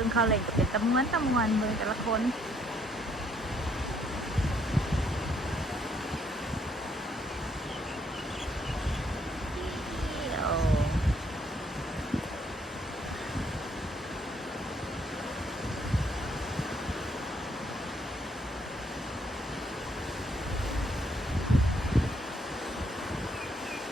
บิ่งเขาเล่นก็เป็นตะมวนตะมวนเบิ่งแต่ละคน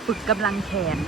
ฝึกกำลังแขน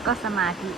แล้วก็สมาธิ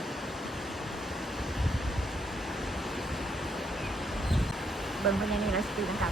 เบิ่งพญานีรัสตีนะคะ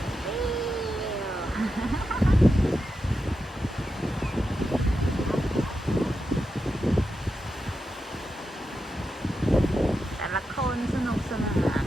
แต่ละคนสนุกสนาน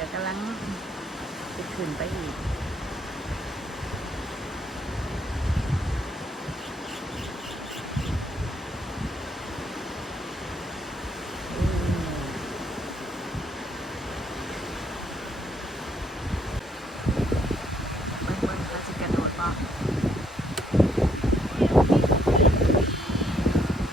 ก็กำลังจะ ขึ้นไปอีก อืมเบิ่งเบิ่งเขาสิกระโดดบ่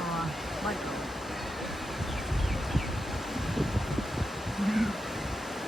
บ่บ่โดด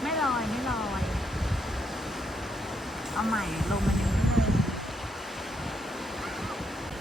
ไม่ลอยไม่ลอย เอาใหม่ลงมานี้เลย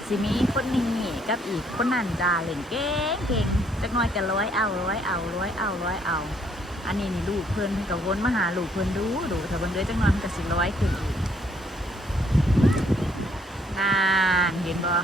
สิมีคนนี้กับอีกคนนั่นจ้าเล่นเก่งเก่งจักน้อยกันร้อยเอาร้อยเอาร้อยเอาร้อยเอา อันนี้นี่ลูกเพิ่นกับวนมาหาลูกเพิ่นดูดูถ้าเบิ่งเด้อจักน้อยมันก็สิร้อยขึ้นอีกนานเห็นบ่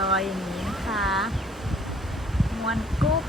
ลอยอย่างนี้นะคะมวนกุ๊บ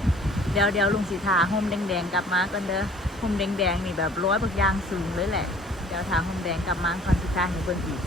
เดี๋ยวเดี๋ยวลุงสีทาห่มแดงๆกลับมากันเด้อ ห่มแดงๆนี่แบบร้อยบักอยางสูงเลยแหละ เดี๋ยวทาห่มแดงกลับมาคอนสิทาให้เบิ่งอีก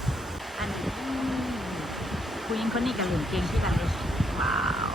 อันนี้ผู้หญิงคนนี้กับหลืองเก่งที่กันเลยว้าว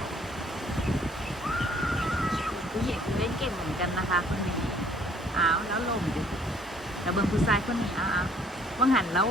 ผู้หญิงเล่นเก่งเหมือนกันนะคะ คนนี้อ้าวแล้วลมดิแต่เบิ่งผู้ชายคนนี้อ้าวว่างหันแล้ว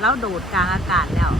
แล้วโดดกลางอากาศแล้ว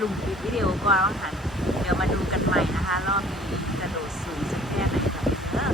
ลุงปิดวิดีโอก่อนว่างหันเดี๋ยวมาดูกันใหม่นะคะ รอบนี้จะโดดสูงสักแค่ไหนกันเออ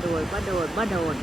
โดด ว่าโดดว่าโดด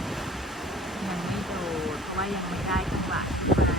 ยังไม่โดดเพราะว่ายังไม่ได้จังหวะที่มา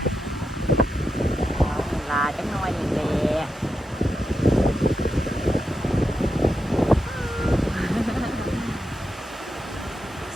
ลาจังน้อยอย่างเละ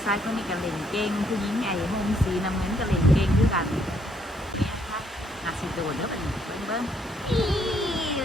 ซ้ายคนนี้ก็เล่นเก่งผู้หญิงไอ้โฮมสีน้ำเงินก็เล่นเก่งด้วยกันเนี่ยนะคะนาสิโดดเด้อเป็นเบิ้งเบิ้งอิ้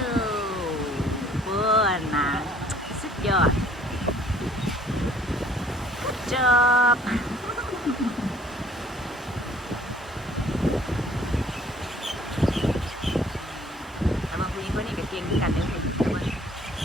วเบิ้ลนะสุดยอด Good job แต่บางผู้หญิงคนนี้ก็เก่งด้วยกันเด้อคุณแต่ว่า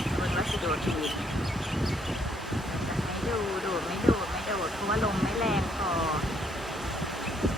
แต่ว่าว่าสิโดดถูกไม่ดูโดดไม่โดดไม่โดดเพราะว่าลมไม่แรงพอ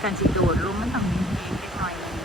การสิโดดลมมันต้องมีแรงเล็กน้อยนึง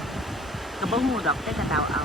ก็บ่หูดอกได้กระเดาเอา